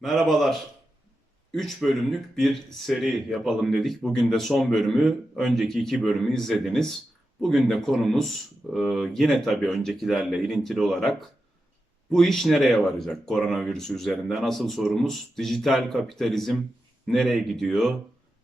Merhabalar. 3 bölümlük bir seri yapalım dedik. Bugün de son bölümü, önceki iki bölümü izlediniz. Bugün de konumuz e, yine tabii öncekilerle ilintili olarak bu iş nereye varacak koronavirüsü üzerinden? Asıl sorumuz dijital kapitalizm nereye gidiyor?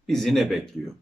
Bizi ne bekliyor?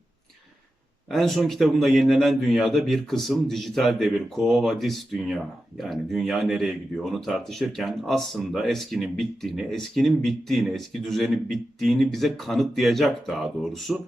En son kitabımda yenilenen dünyada bir kısım dijital devir, Quo Vadis dünya yani dünya nereye gidiyor onu tartışırken aslında eskinin bittiğini, eskinin bittiğini, eski düzenin bittiğini bize kanıtlayacak daha doğrusu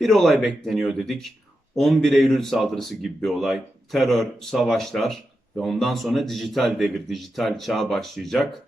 bir olay bekleniyor dedik. 11 Eylül saldırısı gibi bir olay, terör, savaşlar ve ondan sonra dijital devir, dijital çağ başlayacak.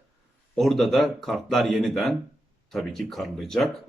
Orada da kartlar yeniden tabii ki karılacak.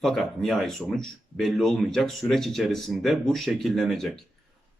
Fakat nihai sonuç belli olmayacak. Süreç içerisinde bu şekillenecek.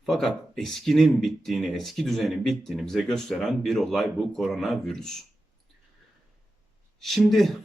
Fakat eskinin bittiğini, eski düzenin bittiğini bize gösteren bir olay bu koronavirüs. Şimdi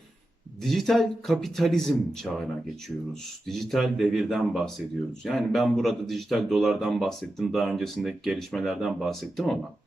dijital kapitalizm çağına geçiyoruz. Dijital devirden bahsediyoruz. Yani ben burada dijital dolardan bahsettim, daha öncesindeki gelişmelerden bahsettim ama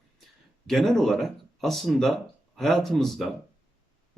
genel olarak aslında hayatımızda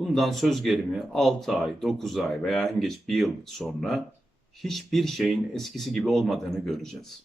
Bundan söz gelimi 6 ay, 9 ay veya en geç bir yıl sonra hiçbir şeyin eskisi gibi olmadığını göreceğiz.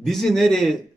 Bizi nereye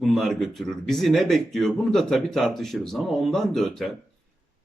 bunlar götürür? Bizi ne bekliyor? Bunu da tabii tartışırız ama ondan da öte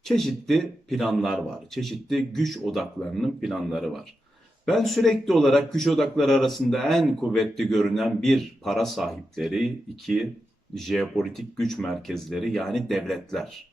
çeşitli planlar var. Çeşitli güç odaklarının planları var. Ben sürekli olarak güç odakları arasında en kuvvetli görünen bir para sahipleri, iki jeopolitik güç merkezleri yani devletler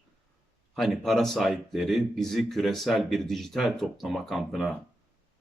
hani para sahipleri bizi küresel bir dijital toplama kampına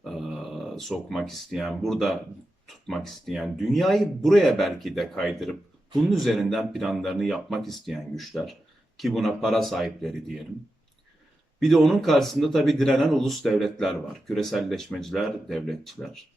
e, sokmak isteyen, burada tutmak isteyen, dünyayı buraya belki de kaydırıp bunun üzerinden planlarını yapmak isteyen güçler ki buna para sahipleri diyelim. Bir de onun karşısında tabii direnen ulus devletler var. Küreselleşmeciler, devletçiler.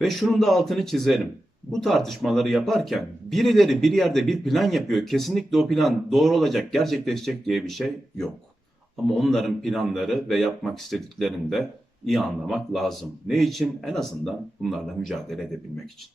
Ve şunun da altını çizelim bu tartışmaları yaparken birileri bir yerde bir plan yapıyor. Kesinlikle o plan doğru olacak, gerçekleşecek diye bir şey yok. Ama onların planları ve yapmak istediklerini de iyi anlamak lazım. Ne için? En azından bunlarla mücadele edebilmek için.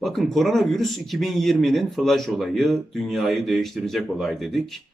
Bakın koronavirüs 2020'nin flash olayı, dünyayı değiştirecek olay dedik.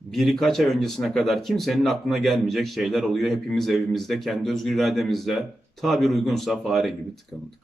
Birkaç ay öncesine kadar kimsenin aklına gelmeyecek şeyler oluyor. Hepimiz evimizde, kendi özgür irademizde tabir uygunsa fare gibi tıkandık.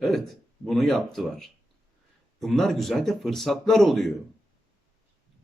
Evet, bunu yaptılar. Bunlar güzel de fırsatlar oluyor.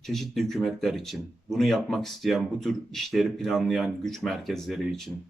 Çeşitli hükümetler için, bunu yapmak isteyen, bu tür işleri planlayan güç merkezleri için.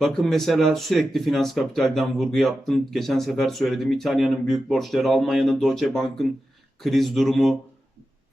Bakın mesela sürekli finans kapitalden vurgu yaptım. Geçen sefer söyledim İtalya'nın büyük borçları, Almanya'nın Deutsche Bank'ın kriz durumu.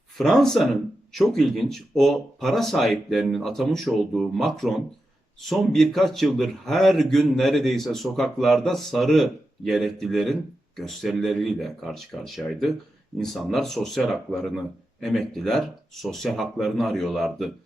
Fransa'nın çok ilginç o para sahiplerinin atamış olduğu Macron son birkaç yıldır her gün neredeyse sokaklarda sarı yeleklilerin gösterileriyle karşı karşıyaydı. İnsanlar sosyal haklarını, emekliler sosyal haklarını arıyorlardı.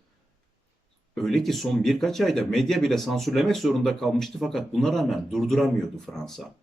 Öyle ki son birkaç ayda medya bile sansürlemek zorunda kalmıştı fakat buna rağmen durduramıyordu Fransa.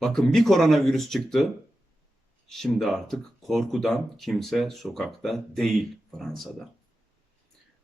Bakın bir koronavirüs çıktı. Şimdi artık korkudan kimse sokakta değil Fransa'da.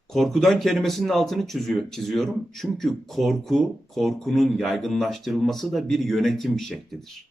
Korkudan kelimesinin altını çiziyor, çiziyorum. Çünkü korku, korkunun yaygınlaştırılması da bir yönetim şeklidir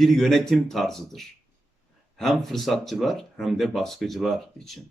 bir yönetim tarzıdır. Hem fırsatçılar hem de baskıcılar için.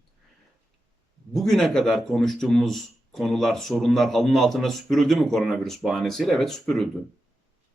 Bugüne kadar konuştuğumuz konular, sorunlar halının altına süpürüldü mü koronavirüs bahanesiyle? Evet süpürüldü.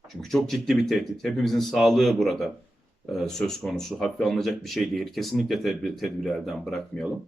Çünkü çok ciddi bir tehdit. Hepimizin sağlığı burada e, söz konusu. Hafife alınacak bir şey değil. Kesinlikle tedbir, tedbiri elden bırakmayalım.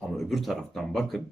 Ama öbür taraftan bakın.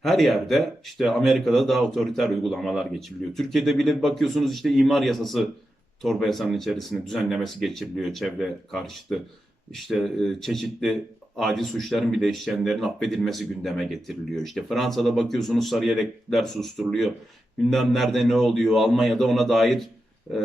Her yerde işte Amerika'da daha otoriter uygulamalar geçiriliyor. Türkiye'de bile bakıyorsunuz işte imar yasası torba yasanın içerisinde düzenlemesi geçiriliyor çevre karşıtı. İşte e, çeşitli adi suçların bile işleyenlerin affedilmesi gündeme getiriliyor. İşte Fransa'da bakıyorsunuz sarı yelekler susturuluyor. Gündem nerede ne oluyor? Almanya'da ona dair e,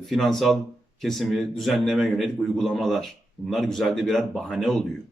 finansal kesimi düzenleme yönelik uygulamalar. Bunlar güzel de birer bahane oluyor.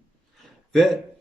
Ve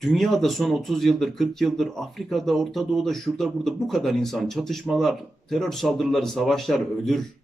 dünyada son 30 yıldır, 40 yıldır Afrika'da, Orta Doğu'da, şurada burada bu kadar insan çatışmalar, terör saldırıları, savaşlar ölür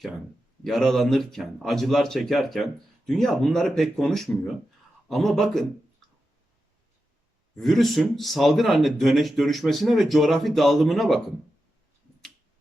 çekerken, yaralanırken, acılar çekerken dünya bunları pek konuşmuyor. Ama bakın virüsün salgın haline dönüş, dönüşmesine ve coğrafi dağılımına bakın.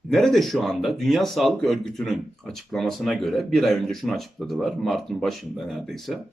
Nerede şu anda? Dünya Sağlık Örgütü'nün açıklamasına göre bir ay önce şunu açıkladılar. Mart'ın başında neredeyse.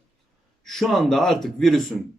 Şu anda artık virüsün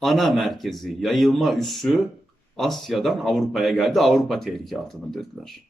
ana merkezi, yayılma üssü Asya'dan Avrupa'ya geldi. Avrupa tehlike altında dediler.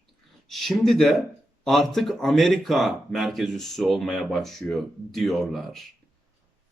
Şimdi de artık Amerika merkez üssü olmaya başlıyor diyorlar.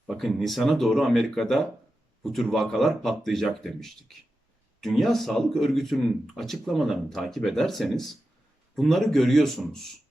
Bakın Nisan'a doğru Amerika'da bu tür vakalar patlayacak demiştik. Dünya Sağlık Örgütü'nün açıklamalarını takip ederseniz bunları görüyorsunuz.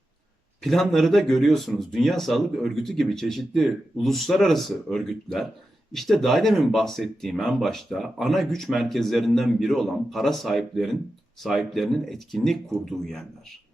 Planları da görüyorsunuz. Dünya Sağlık Örgütü gibi çeşitli uluslararası örgütler işte daha demin bahsettiğim en başta ana güç merkezlerinden biri olan para sahiplerin sahiplerinin etkinlik kurduğu yerler,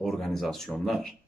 organizasyonlar.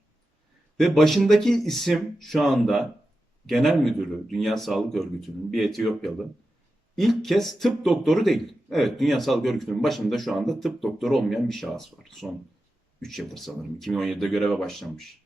Ve başındaki isim şu anda genel müdürü Dünya Sağlık Örgütü'nün bir Etiyopyalı. İlk kez tıp doktoru değil. Evet Dünya Sağlık Örgütü'nün başında şu anda tıp doktoru olmayan bir şahıs var. Son 3 yıldır sanırım. 2017'de göreve başlamış.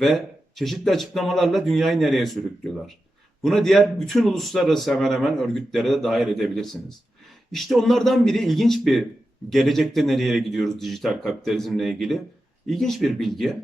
Ve çeşitli açıklamalarla dünyayı nereye sürüklüyorlar. Buna diğer bütün uluslararası hemen hemen örgütlere de dahil edebilirsiniz. İşte onlardan biri ilginç bir gelecekte nereye gidiyoruz dijital kapitalizmle ilgili. İlginç bir bilgi.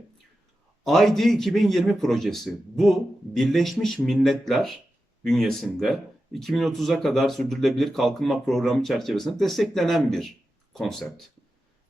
ID 2020 projesi. Bu Birleşmiş Milletler bünyesinde 2030'a kadar sürdürülebilir kalkınma programı çerçevesinde desteklenen bir konsept.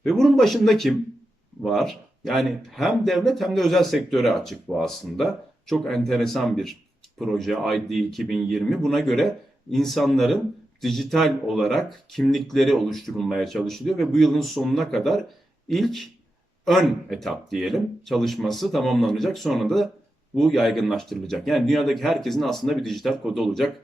Ve bunun başında kim var? Yani hem devlet hem de özel sektöre açık bu aslında. Çok enteresan bir proje ID 2020. Buna göre insanların dijital olarak kimlikleri oluşturulmaya çalışılıyor ve bu yılın sonuna kadar ilk ön etap diyelim çalışması tamamlanacak. Sonra da bu yaygınlaştırılacak. Yani dünyadaki herkesin aslında bir dijital kodu olacak.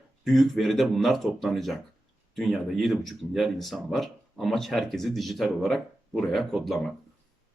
Büyük veride bunlar toplanacak. Dünyada 7,5 milyar insan var. Amaç herkesi dijital olarak buraya kodlamak.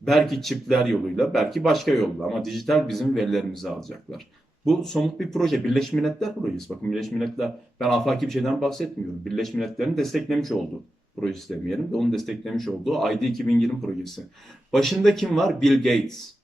Belki çipler yoluyla, belki başka yolla ama dijital bizim verilerimizi alacaklar. Bu somut bir proje. Birleşmiş Milletler projesi. Bakın Birleşmiş Milletler, ben afaki bir şeyden bahsetmiyorum. Birleşmiş Milletler'in desteklemiş olduğu projesi demeyelim de onun desteklemiş olduğu ID 2020 projesi. Başında kim var? Bill Gates.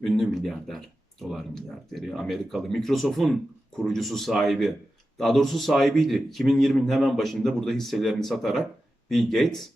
Ünlü milyarder. Dolar milyarderi. Amerikalı. Microsoft'un kurucusu sahibi. Daha doğrusu sahibiydi. 2020'nin hemen başında burada hisselerini satarak Bill Gates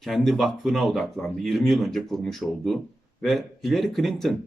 kendi vakfına odaklandı. 20 yıl önce kurmuş olduğu ve Hillary Clinton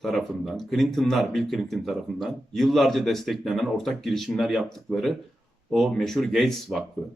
tarafından, Clinton'lar, Bill Clinton tarafından yıllarca desteklenen ortak girişimler yaptıkları o meşhur Gates Vakfı.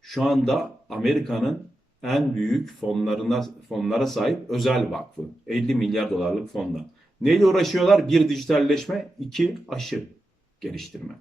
Şu anda Amerika'nın en büyük fonlarına fonlara sahip özel vakfı. 50 milyar dolarlık fonla. Neyle uğraşıyorlar? Bir dijitalleşme, iki aşı geliştirme.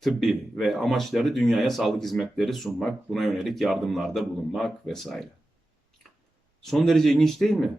Tıbbi ve amaçları dünyaya sağlık hizmetleri sunmak, buna yönelik yardımlarda bulunmak vesaire. Son derece ilginç değil mi?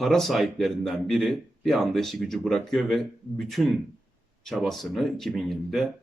para sahiplerinden biri bir anda işi gücü bırakıyor ve bütün çabasını 2020'de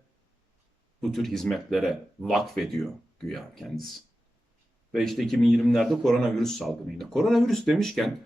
bu tür hizmetlere vakfediyor güya kendisi. Ve işte 2020'lerde koronavirüs salgınıyla. Koronavirüs demişken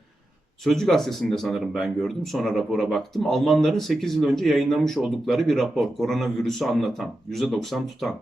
Sözcü gazetesinde sanırım ben gördüm. Sonra rapora baktım. Almanların 8 yıl önce yayınlamış oldukları bir rapor. Koronavirüsü anlatan. %90 tutan.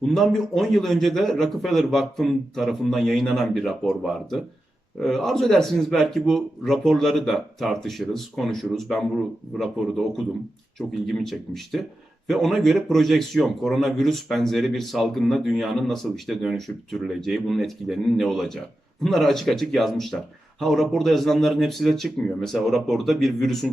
Bundan bir 10 yıl önce de Rockefeller Vakfı'nın tarafından yayınlanan bir rapor vardı. Ee, arzu edersiniz belki bu raporları da tartışırız, konuşuruz. Ben bu raporu da okudum. Çok ilgimi çekmişti. Ve ona göre projeksiyon, koronavirüs benzeri bir salgınla dünyanın nasıl işte dönüşüp türüleceği, bunun etkilerinin ne olacağı. Bunları açık açık yazmışlar. Ha o raporda yazılanların hepsi de çıkmıyor. Mesela o raporda bir virüsün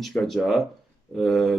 çıkacağı, e,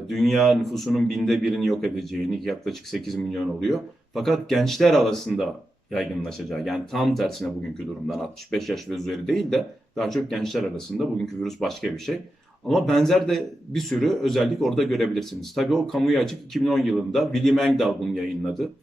dünya nüfusunun binde birini yok edeceğini yaklaşık 8 milyon oluyor. Fakat gençler arasında yaygınlaşacağı. Yani tam tersine bugünkü durumdan 65 yaş ve üzeri değil de daha çok gençler arasında bugünkü virüs başka bir şey. Ama benzer de bir sürü özellik orada görebilirsiniz. Tabii o kamuya açık 2010 yılında William Engdahl bunu yayınladı.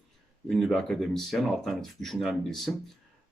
Ünlü bir akademisyen, alternatif düşünen bir isim.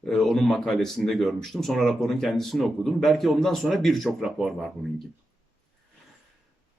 Ee, onun makalesinde görmüştüm. Sonra raporun kendisini okudum. Belki ondan sonra birçok rapor var bunun gibi.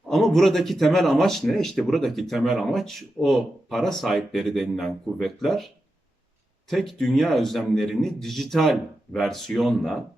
Ama buradaki temel amaç ne? İşte buradaki temel amaç o para sahipleri denilen kuvvetler tek dünya özlemlerini dijital versiyonla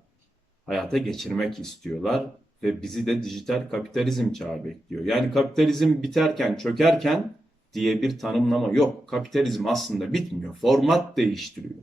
hayata geçirmek istiyorlar ve bizi de dijital kapitalizm çağı bekliyor. Yani kapitalizm biterken, çökerken diye bir tanımlama yok. Kapitalizm aslında bitmiyor. Format değiştiriyor.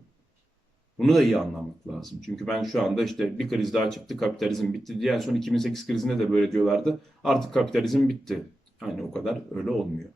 Bunu da iyi anlamak lazım. Çünkü ben şu anda işte bir kriz daha çıktı, kapitalizm bitti diye son 2008 krizinde de böyle diyorlardı. Artık kapitalizm bitti. Yani o kadar öyle olmuyor.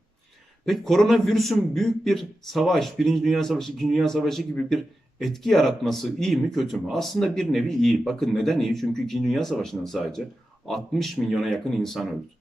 Peki koronavirüsün büyük bir savaş, Birinci Dünya Savaşı, İkinci Dünya Savaşı gibi bir etki yaratması iyi mi kötü mü? Aslında bir nevi iyi. Bakın neden iyi? Çünkü İkinci Dünya Savaşı'nda sadece 60 milyona yakın insan öldü.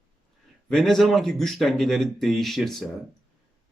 Ve ne zamanki güç dengeleri değişirse,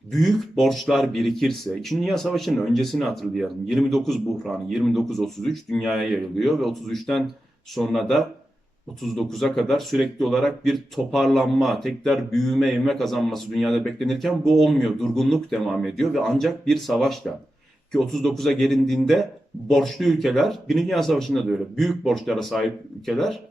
büyük borçlar birikirse, İkinci Dünya Savaşı'nın öncesini hatırlayalım. 29 buhranı 29-33 dünyaya yayılıyor ve 33'ten sonra da 39'a kadar sürekli olarak bir toparlanma, tekrar büyüme, ivme kazanması dünyada beklenirken bu olmuyor. Durgunluk devam ediyor ve ancak bir savaşla ki 39'a gelindiğinde borçlu ülkeler, Birinci Dünya Savaşı'nda da öyle, büyük borçlara sahip ülkeler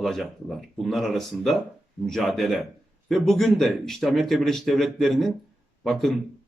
alacaklılar. Bunlar arasında mücadele. Ve bugün de işte Amerika Birleşik Devletleri'nin bakın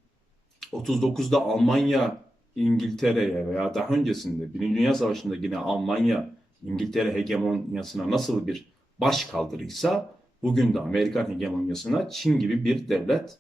39'da Almanya İngiltere'ye veya daha öncesinde Birinci Dünya Savaşı'nda yine Almanya İngiltere hegemonyasına nasıl bir baş kaldırıysa bugün de Amerikan hegemonyasına Çin gibi bir devlet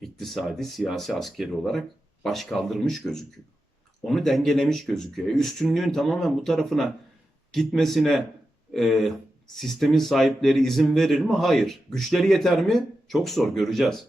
iktisadi, siyasi, askeri olarak baş kaldırmış gözüküyor. Onu dengelemiş gözüküyor. E, Üstünlüğün tamamen bu tarafına gitmesine e, sistemin sahipleri izin verir mi? Hayır. Güçleri yeter mi? Çok zor göreceğiz.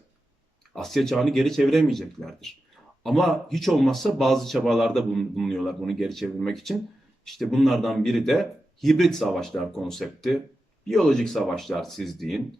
Asya çağını geri çeviremeyeceklerdir. Ama hiç olmazsa bazı çabalarda bulun- bulunuyorlar bunu geri çevirmek için. İşte bunlardan biri de hibrit savaşlar konsepti. Biyolojik savaşlar siz deyin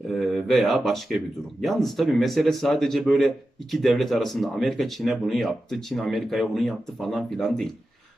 e, veya başka bir durum. Yalnız tabii mesele sadece böyle iki devlet arasında Amerika Çin'e bunu yaptı, Çin Amerika'ya onu yaptı falan filan değil.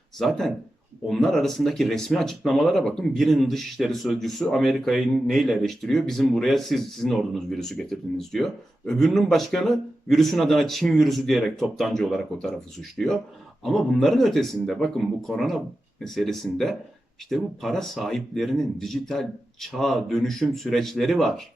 Zaten onlar arasındaki resmi açıklamalara bakın. Birinin dışişleri sözcüsü Amerika'yı neyle eleştiriyor? Bizim buraya siz, sizin ordunuz virüsü getirdiniz diyor. Öbürünün başkanı virüsün adına Çin virüsü diyerek toptancı olarak o tarafı suçluyor. Ama bunların ötesinde bakın bu korona meselesinde işte bu para sahiplerinin dijital çağ dönüşüm süreçleri var.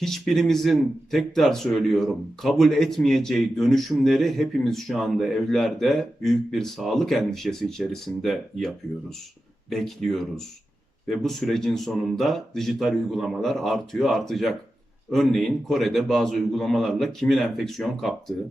Hiçbirimizin tekrar söylüyorum kabul etmeyeceği dönüşümleri hepimiz şu anda evlerde büyük bir sağlık endişesi içerisinde yapıyoruz, bekliyoruz. Ve bu sürecin sonunda dijital uygulamalar artıyor, artacak. Örneğin Kore'de bazı uygulamalarla kimin enfeksiyon kaptığı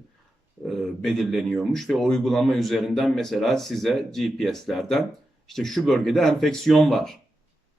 e, belirleniyormuş ve o uygulama üzerinden mesela size GPS'lerden işte şu bölgede enfeksiyon var.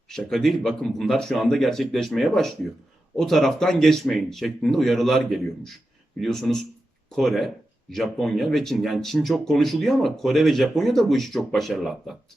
Şaka değil bakın bunlar şu anda gerçekleşmeye başlıyor. O taraftan geçmeyin şeklinde uyarılar geliyormuş. Biliyorsunuz Kore, Japonya ve Çin. Yani Çin çok konuşuluyor ama Kore ve Japonya da bu işi çok başarılı atlattı.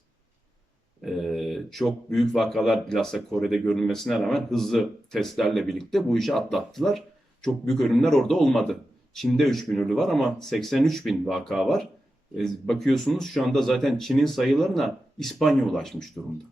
Ee, çok büyük vakalar bilhassa Kore'de görülmesine rağmen hızlı testlerle birlikte bu işi atlattılar. Çok büyük ölümler orada olmadı. Çin'de 3 bin ölü var ama 83 bin vaka var. Ee, bakıyorsunuz şu anda zaten Çin'in sayılarına İspanya ulaşmış durumda.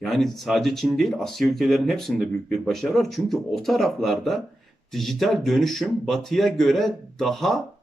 Yani sadece Çin değil Asya ülkelerinin hepsinde büyük bir başarı var. Çünkü o taraflarda dijital dönüşüm batıya göre daha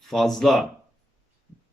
fazla,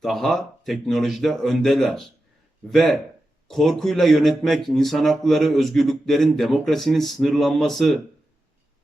daha teknolojide öndeler. Ve korkuyla yönetmek, insan hakları, özgürlüklerin, demokrasinin sınırlanması,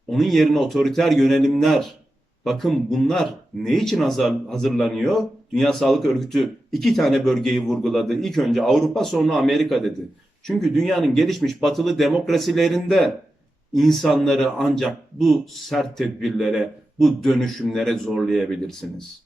onun yerine otoriter yönelimler. Bakın bunlar ne için hazır- hazırlanıyor? Dünya Sağlık Örgütü iki tane bölgeyi vurguladı. İlk önce Avrupa sonra Amerika dedi. Çünkü dünyanın gelişmiş batılı demokrasilerinde insanları ancak bu sert tedbirlere, bu dönüşümlere zorlayabilirsiniz.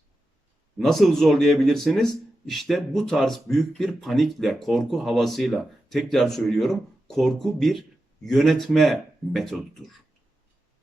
Nasıl zorlayabilirsiniz? İşte bu tarz büyük bir panikle, korku havasıyla, tekrar söylüyorum, korku bir yönetme metodudur.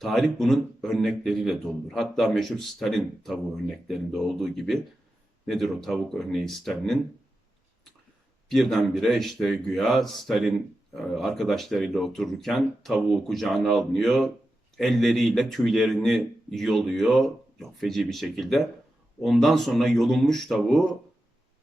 Tarih bunun örnekleriyle doludur. Hatta meşhur Stalin tavuğu örneklerinde olduğu gibi nedir o tavuk örneği Stalin'in? Birdenbire işte güya Stalin e, arkadaşlarıyla otururken tavuğu kucağına almıyor. Elleriyle tüylerini yoluyor. Çok feci bir şekilde. Ondan sonra yolunmuş tavuğu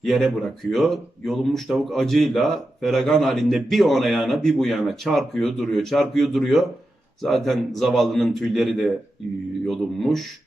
yere bırakıyor. Yolunmuş tavuk acıyla feragan halinde bir ona yana bir bu yana çarpıyor duruyor çarpıyor duruyor. Zaten zavallının tüyleri de e, yolunmuş.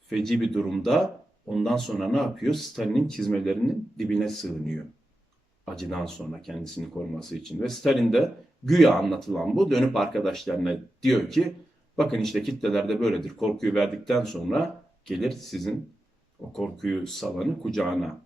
Feci bir durumda. Ondan sonra ne yapıyor? Stalin'in çizmelerinin dibine sığınıyor. Acıdan sonra kendisini koruması için. Ve Stalin de güya anlatılan bu dönüp arkadaşlarına diyor ki bakın işte kitlelerde böyledir. Korkuyu verdikten sonra gelir sizin o korkuyu salanı kucağına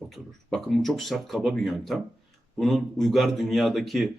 oturur. Bakın bu çok sert kaba bir yöntem. Bunun uygar dünyadaki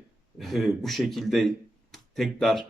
e, bu şekilde tekrar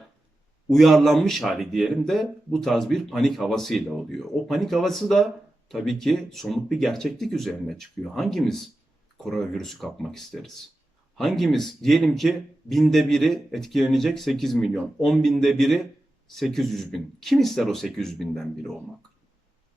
uyarlanmış hali diyelim de bu tarz bir panik havasıyla oluyor. O panik havası da tabii ki somut bir gerçeklik üzerine çıkıyor. Hangimiz koronavirüsü kapmak isteriz? Hangimiz diyelim ki binde biri etkilenecek 8 milyon, 10 binde biri 800 bin. Kim ister o 800 binden biri olmak?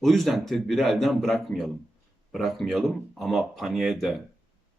O yüzden tedbiri elden bırakmayalım. Bırakmayalım ama paniğe de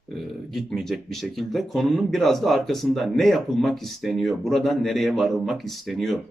e, gitmeyecek bir şekilde konunun biraz da arkasında ne yapılmak isteniyor, buradan nereye varılmak isteniyor,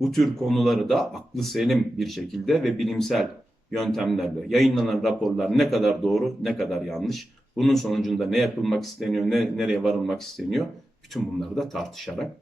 Bu tür konuları da aklı selim bir şekilde ve bilimsel yöntemlerle yayınlanan raporlar ne kadar doğru, ne kadar yanlış, bunun sonucunda ne yapılmak isteniyor, ne, nereye varılmak isteniyor, bütün bunları da tartışarak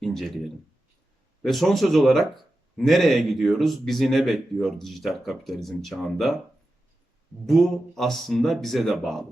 inceleyelim. Ve son söz olarak nereye gidiyoruz? Bizi ne bekliyor dijital kapitalizm çağında? Bu aslında bize de bağlı.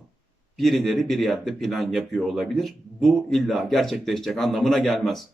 Birileri bir yerde plan yapıyor olabilir. Bu illa gerçekleşecek anlamına gelmez.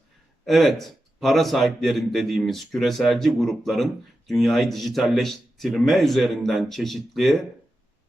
Evet, para sahiplerin dediğimiz küreselci grupların dünyayı dijitalleştirme üzerinden çeşitli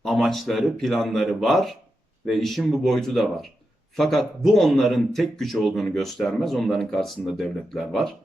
amaçları, planları var ve işin bu boyutu da var. Fakat bu onların tek güç olduğunu göstermez. Onların karşısında devletler var.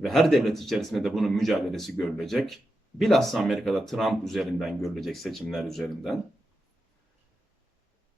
Ve her devlet içerisinde de bunun mücadelesi görülecek. Bilhassa Amerika'da Trump üzerinden görülecek seçimler üzerinden.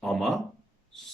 Ama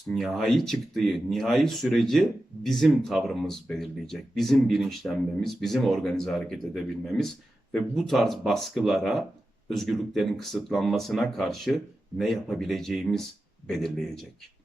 nihai çıktığı, nihai süreci bizim tavrımız belirleyecek. Bizim bilinçlenmemiz, bizim organize hareket edebilmemiz ve bu tarz baskılara, özgürlüklerin kısıtlanmasına karşı ne yapabileceğimiz belirleyecek.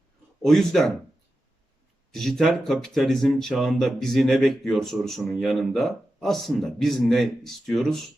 O yüzden dijital kapitalizm çağında bizi ne bekliyor sorusunun yanında aslında biz ne istiyoruz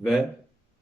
ve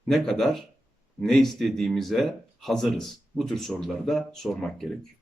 ne kadar ne istediğimize hazırız. Bu tür soruları da sormak gerekiyor.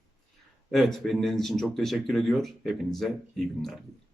Evet, benim için çok teşekkür ediyor. Hepinize iyi günler diliyorum.